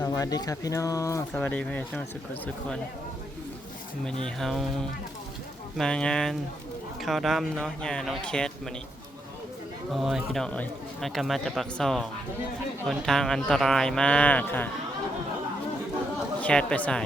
สวัสดีครับพี่น้อง สวัสดีเพี่น้องสุขคนสุขคนมื่อนี้เฮามางานข้าวดำเนาะงานน้องแคทมื่อนี้โอ้ยพี่น้องเอ้ยอากามาจากปักซองคนทางอันตรายมากค่ะ แคทไปใส่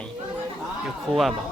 อยู่ครัวบอก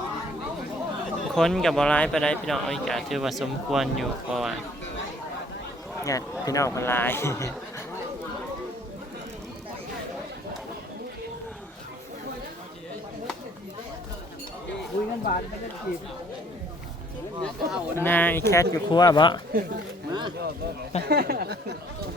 คนกับบอร้ายไปได้พี่น้องเอ้ยกะถือว่าสมควรอยู่เพราะว่าเนี่ยพี่น้องมันหล คุยกันบาทไม่ได้จีบนายแคทอยู่ครัวบ่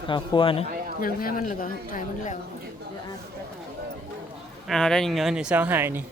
เข้าครัวนะยังแพ้มันแล้วก็ตายมันแล้วเอาได้เงินในเช้าหายนี่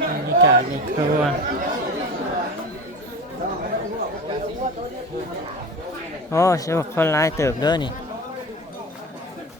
บรรยากาศในครัว โอ้ใช่ว่าคนร้ายเติบเด้อนี่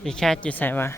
อีแคทอยู่ใส่วะ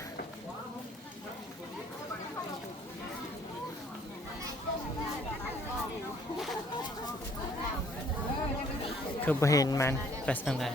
คือบ่เห็นมันไปทางอะ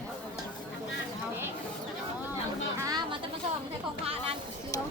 มาส่งใช้ของพระนั้น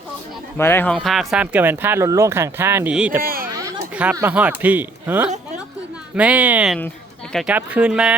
สองเนี่ยมาได้ห้องพักซ้ำเกิดเป็นพลาดหล่นล่วงข้างทางดีแต่ครับมาหอดพี่เฮ้แม่นแล้วก็กลับคืนมา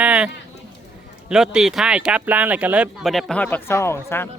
รถตีท้ายกลับล้างอะไรก็เลยบ่ได้ไปหอดปักซองซ้ำ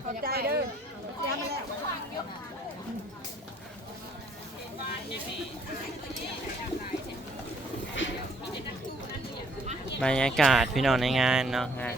บรรยากาศพี่น้องในงานเนาะงาน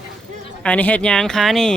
อันนี้เห็ดหยางคะนี่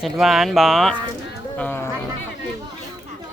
เห็ดหวานบออ๋อ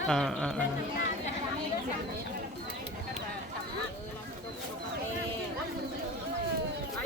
อ่าอ่าอ่า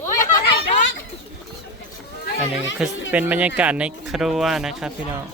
โอ้ยเขาได้ดอก อันนี้คือเป็นบรรยากาศในครัวนะครับพี่น้อง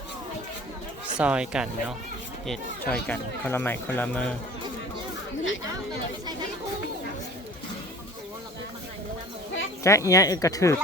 ซอยกันเนาะเด็ดซอยกันคนละไม้คนละมือแจ็คเนี้ยกระถือ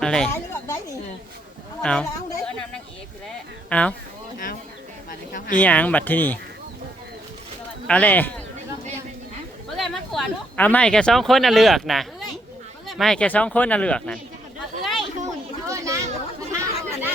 เอะไรเลือกได้นี่เอาเอาเอาเอาอีหยังบัตรที่นี่เอาเลย เมื่อไงมาขวาดู เอาไม่แค่สองคนน่ะเลือกนะไม่แค่สองคนน่ะเลือกนะเอ้ยเออนะมาได้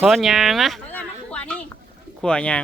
คนยางนะเมื่อไงมาขวานี่ขัวยาง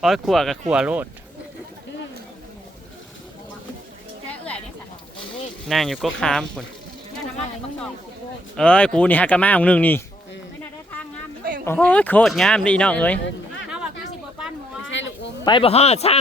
โอ้ยขัวกับขัวโลดแค่เอื่อยเนี่ยสัตว์นั่งอยู่ก็ค้ามคุณเนี่ยน้ำมันจะต้องสองเอ้ยกูนี่ฮักกะมาของหนึ่งนี่ไม่ได้ทางงามโอ้ยโคตรงามเลยอีน้องเอ้ยน้าว่าคือสิบปั้นมัวใช่ลูกอมไปบ่ฮอดซ้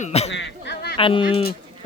ำอัน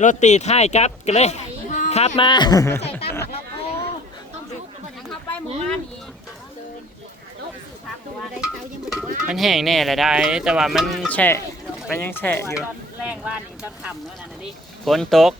รถตีท้ายกลับกันเลย ครับมา ใส่ตั้งหมักแล้วโอ้ต้องซุปก่อนยังเข้าไปหมู่บ้านนี่ลูกสื่อพักตัวได้เต้ายังบุกว่ามันแห้งแน่แหละได้ แต่ว่ามันแฉะมันยังแฉะอยู่แรงว่านี่จะทำแล้วนะนะดิฝนตก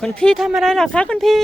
คุณพี่ทำอะไรหรอคะคุณพี่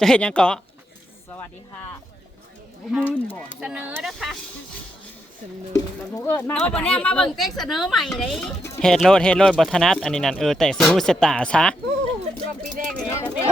จะเห็นยังเกาะสวัสดีค่ะมื่นบ่เสนอเด้อค่ะ หมูเอิญมาโอ้วันนี้มาเบิ่งเต็กเสนอใหม่เลยเฮดโรดเฮดโรดบทนัดอันนี้นั่นเออแต่ซื้อสตาร์ซะ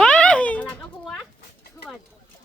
ว้ายหลังก็พัวคือว่า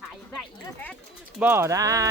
ขายได้อีกบ่ได้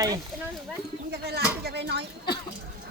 มึงจะไปลายมึงจะไปน้อย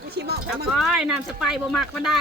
กูชิมเอาตะก้อยน้ำสไปร์บ่มักบันได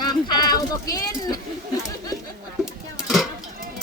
น้ำข้าวบ่กิน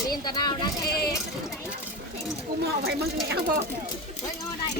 ดินตะนาวนะเท กูมองไปมึงนี่เอาบ่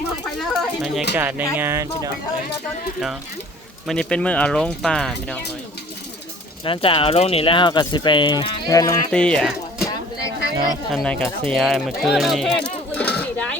มองไปเลยบรรยากาศในงานพี่น้องเอ้ยเนาะมันนี้เป็นเมืองเอาลงป่าพี่น้องเอ้ยหลังจากเอาลงนี่แล้วเราก็สิไปเพื่อนน้องตี้อะเนาะท่านนายกเสียเมื่อคืนนี้เทนกูก็ยังสิได้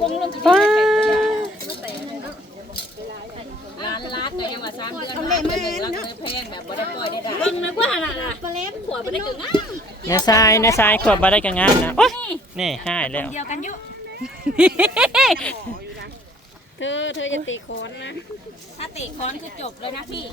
คงลงป้า ร้านรัด แต่ยังว่า3เดือนรักเดือนรักเนื้อแพงแบบบ่ได้ปล่อยได้ได้เบิ่งนะกว่าน่ะปลาเล็บผัวบ่ได้ถึงอะในทรายในทรายขวบมาได้กันงานนะโอ๊ยนี่หายแล้วเดียวกันอยู่เธอเธอจะตีคอนนะ ถ้าตีคอนคือจบเลยนะพี่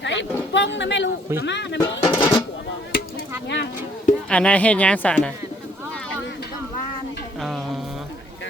ใช้ป้องนะแม่ลูกอามานะแม่ทัดงานอันนั้นเฮ็ดหยังสะนะอ๋อ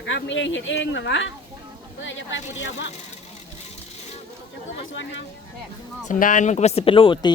ก็มีเองเห็ดเองแบบว่าเพื่อจะไปผู้เดียวบ่ ฉันได้มันก็ไปสิเป็นลูกตี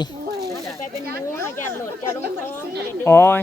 โอ้ย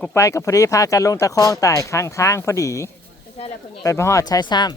กูไปกับพอดีพากันลงตะคองตายข้างทางพอดี ไปพอดใช้ซ้ำ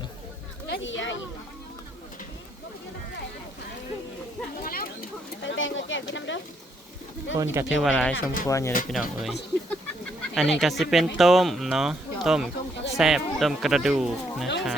คนกะเทวร้ายสมควรอย่าได้พี่น้องเอ้ยอันนี้ก็สิเป็นต้มเนาะต้มแซบต้มกระดูกนะคะ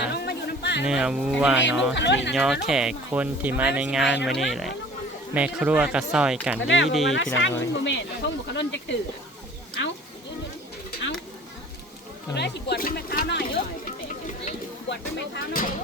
ลงมาอยู่น้ำป้าเนื้อวัวเนาะที่ย่อแขกคนที่มาในงานวันนี้แหละ แม่ครัวก็ซอยกันดีดีๆพี่น้องเอ้ยแม่คงบุคลนจะถือเอาเอาได้สิบวชเป็นแม่ข้าวหน่อยยุบวชเป็นแม่ข้าวหน่อยยุ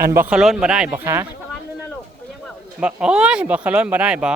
อันบอกขล้นบ่ได้บ่คะสวรรค์นึงนะลูกยังว่าบ่โอ้ยบอกขล้นบ่ได้บ่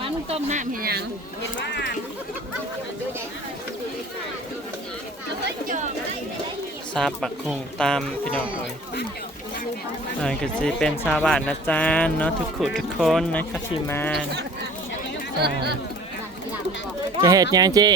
มันต้มน้ำเห็นยังเห็นว่าซาบบักคุงตามพี่น้องเอ้ยอันก็สิเป็นชาวบ้านนะจ๊ะเนาะทุกขุทุกคนนะคะที่มาอ่าจะเฮ็ดหยังจี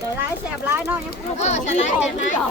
แต่ร้ายแสบร้ายเนาะยังพูดถึงที่ของที่ดอก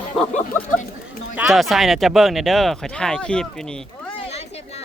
เจ้าใส่น่ะจะเบิ่งเนเด้อขอยถ่ายคลิปอยู่นี่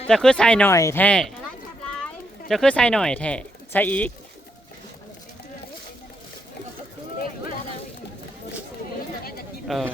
เจะคือใส่หน่อยแท้ร้ายแสบร้ายเจะคือใส่หน่อยแท้ ใส่อีกเออ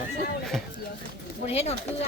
บนเฮ็ดหนดเกลือ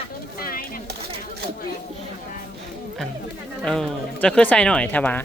อันเออจะคือใส่หน่อยแท้วะ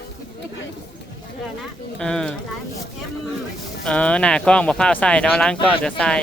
เออร้ายเออหน้ากล้องบ่พราวใส่แล้วล้างกล้องจะใส่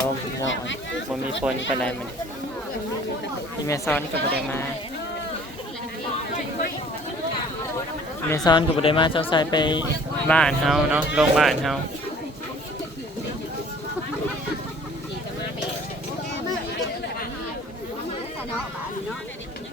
ต้มพี่น้องบ่มีฝนปานใดมันอีเมซอนก็บ่ได้มาอีเมซอนก็บ่ได้มาเจ้าใส่ไปบ้านเฮาเนาะลงบ้านเฮา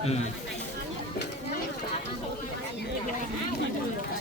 อืม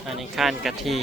อันนี้ข้านกะทิ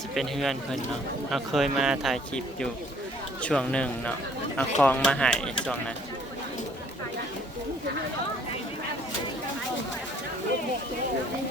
สิเป็นเฮือนเพิ่นเนาะเราเคยมาถ่ายคลิปอยู่ช่วงหนึ่งเนาะเอาคลองมาให้ช่วงนั้น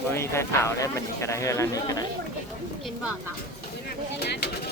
บ่มีใครข่าวแล้วบัดนี้ก็ได้เฮือนร้านนี้ก็ได้กินบ่กับ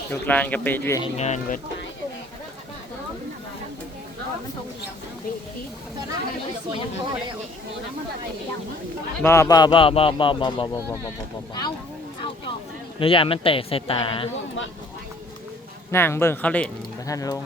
ลูกหลานก็ไปเรียนงานเบิดบ่บ่บ่บ่บ่บ่บ่บ่บ่บ่บ่บ่บ่ หนูอยากมันแตกใส่ตา นางเบิ่งเขาเล่นบ่ทันลง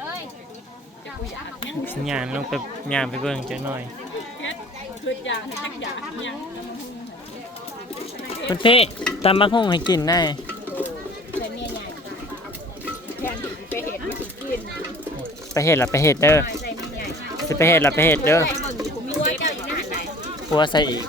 เอ้ยสัญญาณลงไปยางไปเบิ่งจักหน่อยคุณพี่ตำมะฮุ่งให้กินได้เป็นเมียใหญ่แน่ไปเห็ดล่ะไปเฮ็ดเด้อสิไปเฮ็ดล่ะไปเฮ็ดเด้อ พัวใส่อีก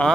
อ๋อ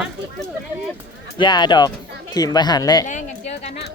ยาดอกทีมไว้หันแหละแรงกันเจอกันนะ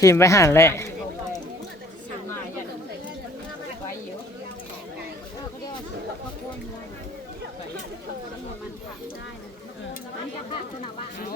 ทีมไว้หันแหละ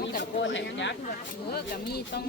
มีตะโกนแหละยักษ์เออกับมีต้อง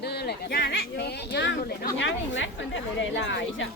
เดินเลยกันยาและย่างเลยเนาะย่างและมันได้หลายๆจ้ะ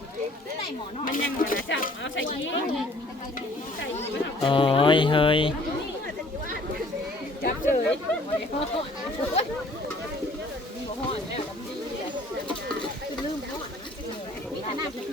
มันยังไงนะจ้ะเอาใส่อีกใส่อีกโอ้ยเฮ้ยจับเลย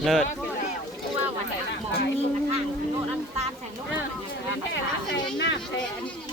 เลิศ ใส่น้ำใส่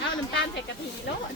เอาน้ำตาลใส่กะทิโลด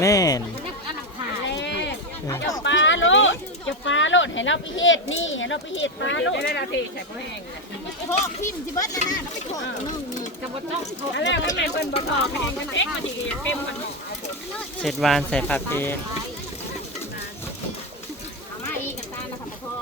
แม่นจะปลาโลดจะปลาโลดให้เราไปเฮ็ดนี่ให้เราไปเฮ็ดปลาโลดได้ละทีใส่พ่อแห้งพอพิมพ์สิเบิดแล้วนะแล้วไปขอนึ่งจะบ่ต้องแล้วก็แม่เพิ่นบ่ทองแห้งมันเอ็กมาทีเต็มมันเสร็จวานใส่ผักเอง เอามาอีกกันตาลนะคะพ่อ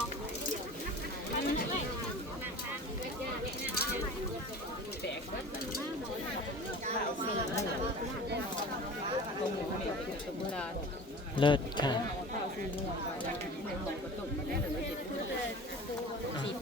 เลิศค่ะ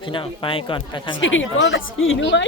พี่น้องไปก่อนไปทางไหนก่อนก็สีด้วย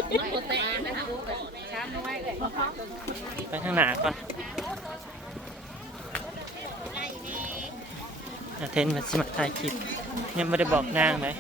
ไปทางหนาก่อนอาเทนมาสิมาถ่ายคลิปยังไม่ได้บอกนางเลย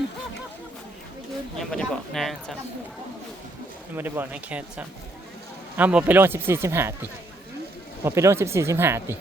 ยังไม่ได้บอกนางจ้ะยังไม่ได้บอกนางแคทจ้ะเอาบอกไปลงสิบสี่สิบห้าติบอกไปลงสิบสี่สิบห้าติ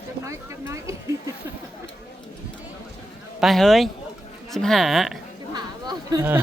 ไปเฮ้ยสิบห้าเออ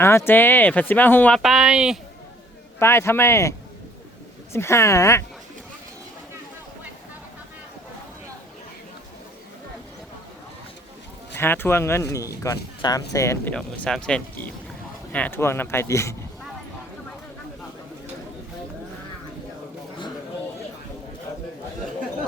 อ้าวเจ๊ผัดสิมาหัวไป ไปทำไมสิมหาหาทวงเงินหนีก่อนสามแสนพี่น้องสามแสนกีบหาทวงน้ำไผ่ดี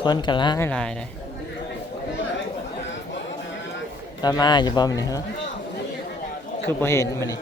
คนกันล่ายลายเลย ตามมาอย่าบอมนี่ฮะคือบ่เห็นมันนี่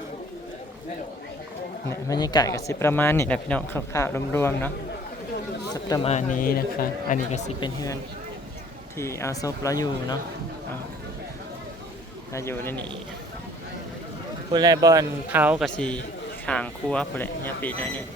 เนี่ยบรรยากาศก็สิประมาณนี้แหละพี่น้องคร่าวๆรวมๆเนาะสักประมาณนี้นะคะ อันนี้ก็สิเป็นเพื่อนที่เอาศพเราอยู่เนาะเอาเราอยู่ในนี้ผู้แลบอลเผากับสีขางครัวผู้แลเนี่ยปีน้อยหนึง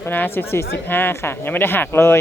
คุณอาสิบสี่สิบห้าค่ะ ยังไม่ได้หักเลย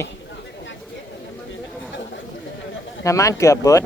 น้ำมันเกือบเบิด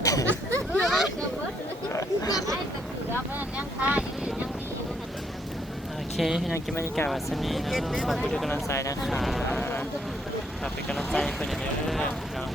โอเคนักกินบรรยกาศวันนีนะขอบคุณทุกกำลังใจนะคะฝาบเป็นกำลังใจให้คนเยอะๆเนาะ